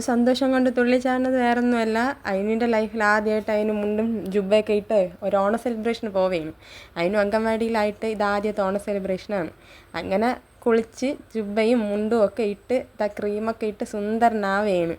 സന്തോഷം കൊണ്ട് തുള്ളിച്ചാടുന്നത് വേറൊന്നുമല്ല. അതിനിന്റെ ലൈഫിൽ ആദ്യമായിട്ട് അതിന് മുണ്ടും ജുബയൊക്കെ ഇട്ട് ഒരു ഓണ സെലിബ്രേഷന് പോവുകയാണ് അതിനും അംഗൻവാടിയിലായിട്ട് ഇതാദ്യത്തെ ഓണ സെലിബ്രേഷനാണ് അങ്ങനെ കുളിച്ച് ജുബയും മുണ്ടും ഒക്കെ ഇട്ട് ഇതാ ക്രീമൊക്കെ ഇട്ട് സുന്ദരനാവുകയാണ്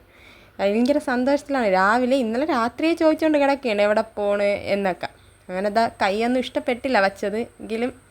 ഭയങ്കര സന്തോഷത്തിലാണ്. രാവിലെ ഇന്നലെ രാത്രിയെ ചോദിച്ചുകൊണ്ട് കിടക്കുകയാണ് എവിടെ പോണ് എന്നൊക്കെ. അങ്ങനെ ഇതാ കൈയൊന്നും ഇഷ്ടപ്പെട്ടില്ല വച്ചത്. എങ്കിലും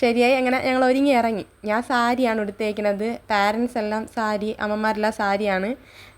ശരിയായി അങ്ങനെ ഞങ്ങൾ ഒരുങ്ങി ഇറങ്ങി. ഞാൻ സാരിയാണ് എടുത്തേക്കുന്നത് പാരൻസ് എല്ലാം സാരി അമ്മമാരെല്ലാം സാരിയാണ്.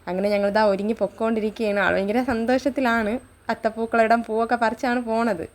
അങ്ങനെ ഞങ്ങളിതാ ഒരുങ്ങി പൊക്കോണ്ടിരിക്കുകയാണ് ആൾ ഭയങ്കര സന്തോഷത്തിലാണ്. അത്തപ്പൂക്കളിടാൻ പൂവൊക്കെ പറിച്ചാണ് പോണത്.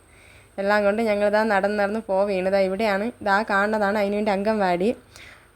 എല്ലാം കൊണ്ട് ഞങ്ങളിതാ നടന്ന് നടന്ന് പോവുകയാണ് ഇതാ ഇവിടെയാണ്. ഇതാ കാണുന്നതാണ് അതിന് വേണ്ടി അംഗൻവാടി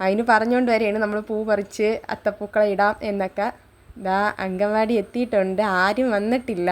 അതിന് പറഞ്ഞുകൊണ്ട് വരെയാണ് നമ്മൾ പൂ പറിച്ച് അത്തപ്പൂക്കളെ ഇടാം എന്നൊക്കെ. ഇതാ അംഗൻവാടി എത്തിയിട്ടുണ്ട്. ആരും വന്നിട്ടില്ല.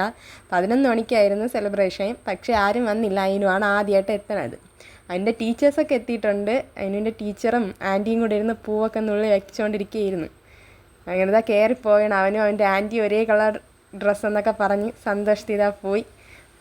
പതിനൊന്ന് മണിക്കായിരുന്നു സെലിബ്രേഷൻ പക്ഷേ ആരും വന്നില്ല. അതിനുമാണ് ആദ്യമായിട്ട് എത്തണത്. അതിന്റെ ടീച്ചേഴ്സൊക്കെ എത്തിയിട്ടുണ്ട്. അതിന്റെ ടീച്ചറും ആന്റിയും കൂടെ ഇരുന്ന് പൂവൊക്കെ നുള്ളി വെച്ചുകൊണ്ടിരിക്കുകയായിരുന്നു അങ്ങനെ ഇതാ കയറിപ്പോയാണ് അവനും അവന്റെ ആന്റി ഒരേ കളർ ഡ്രസ്സ് എന്നൊക്കെ പറഞ്ഞ് സന്തോഷത്തിതാ പോയി.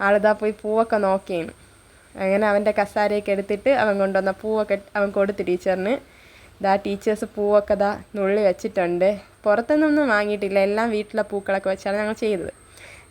ആളിതാ പോയി പൂവൊക്കെ നോക്കിയാണ് അങ്ങനെ അവന്റെ കസാരയൊക്കെ എടുത്തിട്ട് അവൻ കൊണ്ടുവന്ന പൂവൊക്കെ അവൻ കൊടുത്തു ടീച്ചറിന്. ഇതാ ടീച്ചേഴ്സ് പൂവൊക്കെ ഇതാ നുള്ളി വെച്ചിട്ടുണ്ട്. പുറത്തുനിന്നൊന്നും വാങ്ങിയിട്ടില്ല. എല്ലാം വീട്ടിലെ പൂക്കളൊക്കെ വെച്ചാണ് ഞങ്ങൾ ചെയ്തത്.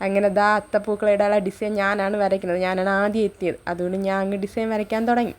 അങ്ങനെ ദാ അത്തപ്പൂക്കള ഡിസൈൻ ഞാനാണ് വരയ്ക്കുന്നത്. ഞാനാണ് ആദ്യം എത്തിയത്. അതുകൊണ്ട് ഞാൻ അങ്ങ് ഡിസൈൻ വരയ്ക്കാൻ തുടങ്ങി.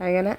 അങ്ങനെ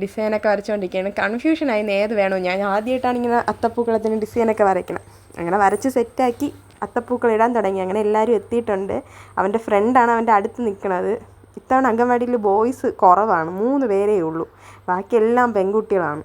ഡിസൈനൊക്കെ വരച്ചുകൊണ്ടിരിക്കുകയാണ് കൺഫ്യൂഷനായി ഏത് വേണോ. ഞാൻ ആദ്യമായിട്ടാണ് ഇങ്ങനെ അത്തപ്പൂക്കളത്തിന് ഡിസൈനൊക്കെ വരയ്ക്കണം അങ്ങനെ വരച്ച് സെറ്റാക്കി അത്തപ്പൂക്കൾ ഇടാൻ തുടങ്ങി. അങ്ങനെ എല്ലാവരും എത്തിയിട്ടുണ്ട്. അവന്റെ ഫ്രണ്ടാണ് അവന്റെ അടുത്ത് നിൽക്കുന്നത്. ഇത്തവണ അംഗൻവാടിയിൽ ബോയ്സ് കുറവാണ്. മൂന്ന് പേരേ ഉള്ളൂ. ബാക്കിയെല്ലാം പെൺകുട്ടികളാണ്.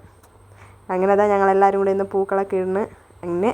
അങ്ങനെ അതാ ഞങ്ങളെല്ലാവരും കൂടെ ഇന്ന് പൂക്കളൊക്കെ ഇടുന്ന്. അങ്ങനെ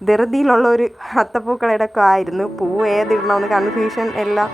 ധൃതിയിലുള്ള ഒരു അത്തപ്പൂക്കളയുടെ ഒക്കെ ആയിരുന്നു പൂ ഏതിടണമെന്ന് കൺഫ്യൂഷൻ എല്ലാം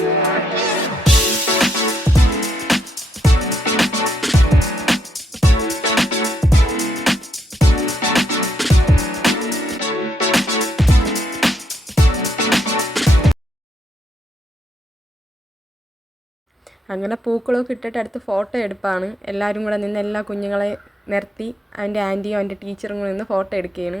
അങ്ങനെ പൂക്കളൊക്കെ ഇട്ടിട്ട് അടുത്ത് ഫോട്ടോ എടുപ്പാണ്. എല്ലാവരും കൂടെ നിന്ന് എല്ലാ കുഞ്ഞുങ്ങളെ നിർത്തി അതിന്റെ ആന്റിയും അതിന്റെ ടീച്ചറും കൂടെ നിന്ന് ഫോട്ടോ എടുക്കുകയാണ്.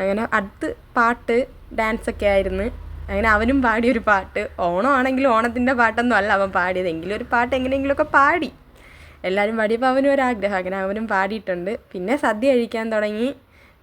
അങ്ങനെ അടുത്ത് പാട്ട് ഡാൻസ് ഒക്കെ ആയിരുന്നു. അങ്ങനെ അവനും പാടിയൊരു പാട്ട്. ഓണമാണെങ്കിലും ഓണത്തിന്റെ പാട്ടൊന്നും അല്ല അവൻ പാടിയത്. എങ്കിലും ഒരു പാട്ട് എങ്ങനെയെങ്കിലുമൊക്കെ പാടി. എല്ലാവരും പാടിയപ്പോൾ അവനും ഒരാഗ്രഹം അങ്ങനെ അവനും പാടിയിട്ടുണ്ട്. പിന്നെ സദ്യ കഴിക്കാൻ തുടങ്ങി.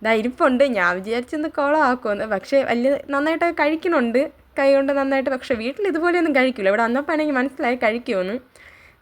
ഇതാ ഇരിപ്പുണ്ട്. ഞാൻ വിചാരിച്ചൊന്ന് കോളം ആക്കുമെന്ന് പക്ഷേ വലിയ നന്നായിട്ടൊക്കെ കഴിക്കുന്നുണ്ട്. കൈ കൊണ്ട് നന്നായിട്ട് പക്ഷേ വീട്ടിൽ ഇതുപോലെയൊന്നും കഴിക്കില്ല. ഇവിടെ വന്നപ്പോൾ ആണെങ്കിൽ മനസ്സിലായി കഴിക്കുമെന്ന്.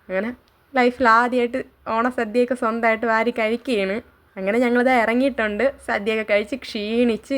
അങ്ങനെ ലൈഫിൽ ആദ്യമായിട്ട് ഓണസദ്യയൊക്കെ സ്വന്തമായിട്ട് വാരി കഴിക്കുകയാണ്. അങ്ങനെ ഞങ്ങളിത് ഇറങ്ങിയിട്ടുണ്ട്. സദ്യയൊക്കെ കഴിച്ച് ക്ഷീണിച്ച്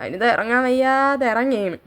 അതിനിത് ഇറങ്ങാൻ വയ്യാതെ ഇറങ്ങിയാണ്.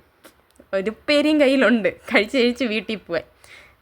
ഒരു പേരിയും കയ്യിലുണ്ട്. കഴിച്ച് കഴിച്ച് വീട്ടിൽ പോവാൻ.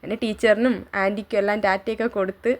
എന്റെ ടീച്ചറിനും ആന്റിക്കും എല്ലാം ടാറ്റയൊക്കെ കൊടുത്ത്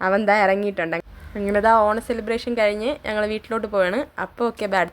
അവൻ ദാ ഇറങ്ങിയിട്ടുണ്ട്. അങ്ങനെ ദാ ഓണ സെലിബ്രേഷൻ കഴിഞ്ഞ് ഞങ്ങൾ വീട്ടിലോട്ട് പോവാണ്. അപ്പോൾ ഓക്കെ ബാഡ്